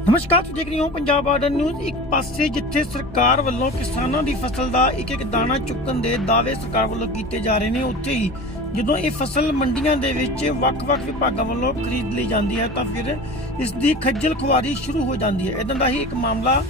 ਨਮਸਕਾਰ, ਤੁਸੀਂ ਦੇਖ ਰਹੇ ਹੋ ਪੰਜਾਬ ਬਾਰਡਰ ਨਿਊਜ਼। ਇੱਕ ਪਾਸੇ ਜਿੱਥੇ ਸਰਕਾਰ ਵੱਲੋਂ ਕਿਸਾਨਾਂ ਦੀ ਫਸਲ ਦਾ ਇੱਕ ਇੱਕ ਦਾਣਾ ਚੁੱਕਣ ਦੇ ਦਾਅਵੇ ਸਰਕਾਰ ਵੱਲੋਂ ਕੀਤੇ ਜਾ ਰਹੇ ਨੇ, ਉੱਥੇ ਹੀ ਜਦੋਂ ਇਹ ਫਸਲ ਮੰਡੀਆਂ ਦੇ ਵਿੱਚ ਵੱਖ-ਵੱਖ ਵਿਭਾਗਾਂ ਵੱਲੋਂ ਖਰੀਦ ਲਈ ਜਾਂਦੀ ਹੈ, ਤਾਂ ਫਿਰ ਇਸ ਦੀ ਖੱਜਲ ਖੁਆਰੀ ਸ਼ੁਰੂ ਹੋ ਜਾਂਦੀ ਹੈ। ਇਦਾਂ ਦਾ ਹੀ ਇੱਕ ਮਾਮਲਾ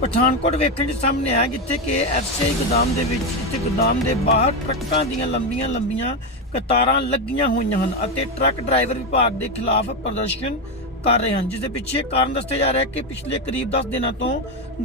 ਪਠਾਨਕੋਟ ਵੇਖਣ 'ਚ ਸਾਹਮਣੇ ਆਇਆ, ਜਿੱਥੇ ਕਿ ਐਫਸੀਆਈ ਗੋਦਾਮ ਦੇ ਵਿੱਚ, ਜਿੱਥੇ ਗੋਦਾਮ ਦੇ ਬਾਹਰ ਟਰੱਕਾਂ ਦੀਆਂ ਲੰਬੀਆਂ ਲੰਬੀਆਂ ਕਤਾਰਾਂ ਲੱਗੀਆਂ ਹੋਈਆਂ ਹਨ ਅਤੇ ਟਰੱਕ ਡਰਾਈਵਰ ਵਿਭਾਗ ਦੇ ਖਿਲਾਫ ਪ੍ਰਦਰਸ਼ਨ ਕਰ ਰਹੇ ਹਨ ਜਿਸ ਦੇ ਪਿੱਛੇ ਕਾਰਨ ਦੱਸਿਆ ਜਾ ਰਿਹਾ ਹੈ ਕਿ ਪਿਛਲੇ ਕਰੀਬ 10 ਦਿਨਾਂ ਤੋਂ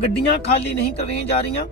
ਗੱਡੀਆਂ ਖਾਲੀ ਨਹੀਂ ਕਰਵਾਈਆਂ ਜਾ ਰਹੀਆਂ।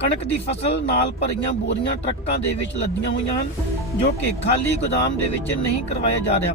ਕਣਕ ਦੀ ਫਸਲ ਨਾਲ ਭਰੀਆਂ ਬੋਰੀਆਂ ਟਰੱਕਾਂ ਦੇ ਵਿੱਚ ਲੱਦੀਆਂ ਹੋਈਆਂ ਹਨ, ਜੋ ਕਿ ਖਾਲੀ ਗੋਦਾਮ ਦੇ ਵਿੱਚ ਨਹੀਂ ਕਰਵਾਇਆ ਜਾ ਰਿਹਾ।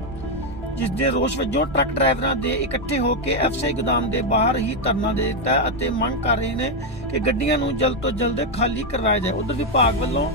ਜਿਸ ਦੇ ਰੋਸ ਵਜੋਂ ਟਰੱਕ ਡਰਾਈਵਰਾਂ ਦੇ ਇਕੱਠੇ ਹੋ ਕੇ ਐਫਸੀਆਈ ਗੋਦਾਮ ਦੇ ਬਾਹਰ ਹੀ ਧਰਨਾ ਦੇ ਦਿੱਤਾ ਅਤੇ ਮੰਗ ਕਰ ਰਹੇ ਨੇ ਕਿ ਗੱਡੀਆਂ ਨੂੰ ਜਲਦ ਤੋਂ ਜਲਦ ਖਾਲੀ ਕਰਵਾਇਆ ਜਾਏ। ਉਧਰ ਵਿਭਾਗ ਵੱਲੋਂ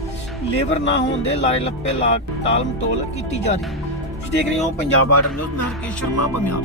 ਲੇਬਰ ਨਾ ਹੋਣ ਦੇ ਲਾਰੇ ਲੱਪੇ ਲਾ ਟਾਲਮ ਟੋਲ ਕੀਤੀ ਜਾ ਰਹੀ ਹੈ। ਤੁਸੀਂ ਦੇਖ ਰਹੇ ਹੋ ਪੰਜਾਬ ਬਾਰਡਰ ਨਿਊਜ਼, ਮੈਂ ਹਰਕੇਸ਼ ਸ਼ਰਮਾ ਬਮਿਆਲ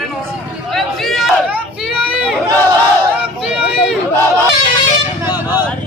ਸਾਰੇ ਨੂੰ। ਐਮਸੀਆਈ ਐਮਸੀਆਈ ਜਿੰਦਾਬਾਦ ਜਿੰਦਾਬਾਦ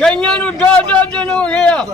ਕਈਆਂ ਨੂੰ ਦੋ ਦੋ ਦਿਨ ਹੋ ਗਏ ਆ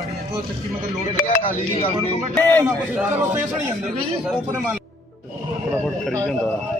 ਫਟਾਫਟ ਕਰੀ ਜਾਂਦਾ।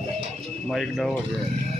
ਮਾਈਕ ਡਾਊਨ ਹੋ ਗਿਆ।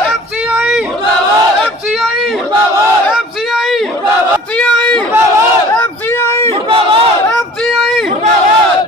ਐਫਸੀਆਈ! ਮੁਰਦਾਬਾਦ! ਐਫਸੀਆਈ! ਮੁਰਦਾਬਾਦ! ਐਫਸੀਆਈ! ਮੁਰਦਾਬਾਦ! ਐਫਸੀਆਈ! ਮੁਰਦਾਬਾਦ! ਐਫਸੀਆਈ! ਮੁਰਦਾਬਾਦ! ਐਫਸੀਆਈ! ਮੁਰਦਾਬਾਦ!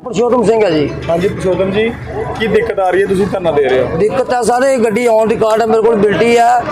ਪੁਰਸ਼ੋਤਮ ਸਿੰਘ ਹੈ ਜੀ। ਹਾਂਜੀ ਪੁਸ਼ੋਤਮ ਜੀ। ਕੀ ਦਿੱਕਤ ਆ ਰਹੀ ਹੈ ਤੁਸੀਂ ਧਰਨਾ ਦੇ ਰਹੇ ਹੋ? ਦਿੱਕਤ ਹੈ ਸਾਰੇ ਗੱਡੀ ਔਨ ਰਿਕਾਰਡ ਹੈ ਮੇਰੇ ਕੋਲ ਬਿਲਟੀ ਹੈ।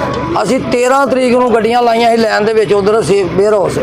ਅਸੀਂ 13 ਤਰੀਕ ਨੂੰ ਗੱਡੀਆਂ ਲਾਈਆਂ ਸੀ ਲੈਣ ਦੇ ਵਿੱਚ ਉਧਰ ਸੇਫ ਵੇਅਰ ਹਾਊਸ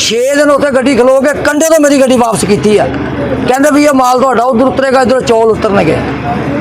6 ਦਿਨ ਉੱਥੇ ਗੱਡੀ ਖਲੋ ਕੇ ਕੰਡੇ ਤੋਂ ਮੇਰੀ ਗੱਡੀ ਵਾਪਸ ਕੀਤੀ ਆ। ਕਹਿੰਦੇ ਵੀ ਇਹ ਮਾਲ ਤੁਹਾਡਾ ਉਧਰ ਉਤਰੇਗਾ ਇਧਰ ਚੌਲ ਉਤਰਨਗੇ।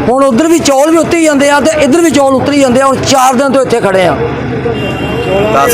ਹੁਣ ਉਧਰ ਵੀ ਚੌਲ ਵੀ ਉੱਤੇ ਹੀ ਜਾਂਦੇ ਆ ਤੇ ਇਧਰ ਵੀ ਚੌਲ ਉਤਰੀ ਜਾਂਦੇ ਆ ਹੁਣ 4 ਦਿਨ ਤੋਂ ਇੱਥੇ ਖੜੇ ਆ।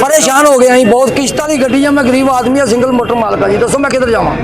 ਪਰੇਸ਼ਾਨ ਹੋ ਗਏ ਅਸੀਂ ਬਹੁਤ ਕਿਸ਼ਤਾਂ ਦੀ ਗੱਡੀ ਆ ਮੈਂ ਗਰੀਬ ਆਦਮੀ ਆ ਸਿੰਗਲ ਮੋਟਰ ਮਾਲਕ ਆ ਜੀ। ਦੱਸੋ ਮੈਂ ਕਿੱਧਰ ਜਾਵਾਂ?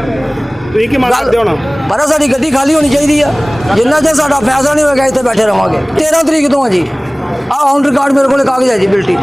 ਤੁਸੀਂ ਕੀ ਮੰਗ ਕਰਦੇ ਹੋ ਹੁਣ? ਪਰ ਸਾਡੀ ਗੱਡੀ ਖਾਲੀ ਹੋਣੀ ਚਾਹੀਦੀ ਆ। ਜਿੰਨਾ ਚਿਰ ਸਾਡਾ ਫੈਸਲਾ ਨਹੀਂ ਹੋਏਗਾ ਇੱਥੇ ਬੈਠੇ ਰਵਾਂਗੇ। 13 ਤਰੀਕ ਤੋਂ ਆ ਜੀ। ਆ ਔਨ ਰਿਕਾਰਡ ਮੇਰੇ ਕੋਲ ਕਾਗਜ਼ ਹੈ ਜੀ ਬਿਲਟੀ।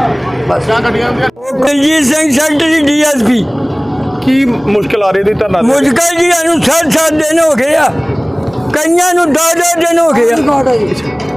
ਬਸ। Kuljit Singh secretary DSP. ਕੀ ਮੁਸ਼ਕਲ ਆ ਰਹੀ ਧਰਨਾ ਦੇ ਰਹੇ ਹੋ? ਮੁਸ਼ਕਲ ਜੀ ਨੂੰ 7-7 ਦਿਨ ਹੋ ਗਏ ਆ। ਕਈਆਂ ਨੂੰ 2-2 ਦਿਨ ਹੋ ਗਏ ਆ। ਰਿਕਾਰਡ ਹੈ ਜੀ।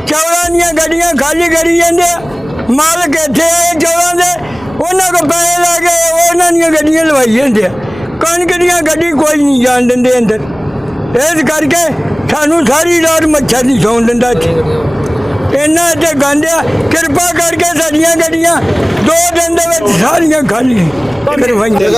ਚੌਲਾਂ ਦੀਆਂ ਗੱਡੀਆਂ ਖਾਲੀ ਕਰੀ ਜਾਂਦੇ ਆ। ਮਾਲਕ ਇੱਥੇ ਆਏ ਚੌਲਾਂ ਦੇ। ਉਹਨਾਂ ਕੋ ਪੈਸੇ ਲਾ ਕੇ ਉਹਨਾਂ ਦੀਆਂ ਗੱਡੀਆਂ ਲਵਾਈ ਜਾਂਦੇ ਆ। ਕਣਕ ਦੀਆਂ ਗੱਡੀ ਕੋਈ ਨਹੀਂ ਜਾਣ ਦਿੰਦੇ ਅੰਦਰ। ਇਸ ਕਰਕੇ ਸਾਨੂੰ ਸਾਰੀ ਰਾਤ ਮੱਛਰ ਨਹੀਂ ਸੌਣ ਦਿੰਦਾ ਇੱਥੇ। ਇਹਨਾਂ ਤੇ ਗਾਂਡਿਆ ਕਿਰਪਾ ਕਰਕੇ ਸਾਡੀਆਂ ਗੱਡੀਆਂ ਦੋ ਦਿਨ ਦੇ ਵਿੱਚ ਸਾਰੀਆਂ ਖਾਲੀ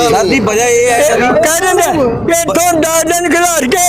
ਸਾਡੀ ਵਜ੍ਹਾ ਇਹ ਹੈ ਕਹਿ ਦਿੰਦੇ ਇੱਥੋਂ 10 ਦਿਨ ਖਿਲਾਰ ਕੇ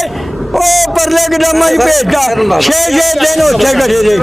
ਉਹ ਪਰਲੇ ਗਡਾਮਾਂ ਹੀ ਭੇਜਦਾ 6-6 ਦਿਨ ਉੱਥੇ ਖੜੇ ਰਹੇ।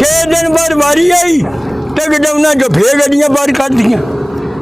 6 ਦਿਨ ਬਾਅਦ ਵਾਰੀ ਆਈ ਤੇ ਗਡਾਉਣਾ ਜੋ ਫੇਰ ਗੱਡੀਆਂ ਬਾਹਰ ਕੱਢਦੀਆਂ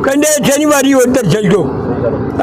ਕਹਿੰਦੇ ਇੱਥੇ ਨਹੀਂ ਵਾਰੀ ਉੱਧਰ ਚੱਲ ਜਾਓ।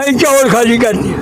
ਅਸੀਂ ਚੌਲ ਖਾਲੀ ਕਰਨੇ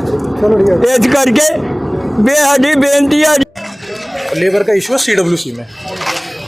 ਇਸ ਕਰਕੇ बेहदी बेनती है। लेबर का इशू है सी डब्ल्यू सी में।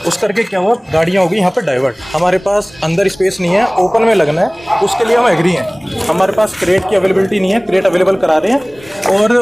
उस करके क्या हुआ? गाड़ियाँ होगी यहाँ पर डाइवर्ट हमारे पास अंदर स्पेस नहीं है ओपन में लगना है उसके लिए हम एग्री हैं। हमारे पास क्रेट की अवेलेबिलिटी नहीं है क्रेट अवेलेबल करा रहे हैं और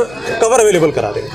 कवर अवेलेबल करा रहे हैं।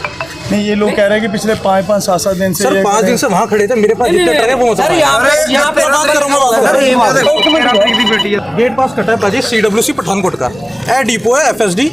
नहीं ये लोग कह रहे हैं कि पिछले पाँच पाँच सात सात दिन से सर पाँच दिन से वहाँ खड़े थे मेरे पास जितने ट्रक है वो सर यहाँ पे गेट पास कटा है पाजी सी डब्ल्यू सी पठानकोट का। ए डिपो है एफ़ एस डी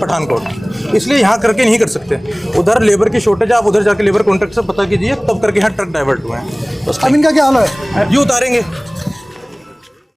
पठानकोट। इसलिए यहाँ करके नहीं कर सकते उधर लेबर की शॉर्टेज है आप उधर जाके लेबर कॉन्ट्रैक्ट से पता कीजिए तब करके यहाँ ट्रक डाइवर्ट हुए हैं बस अब इनका क्या हाल है ये उतारेंगे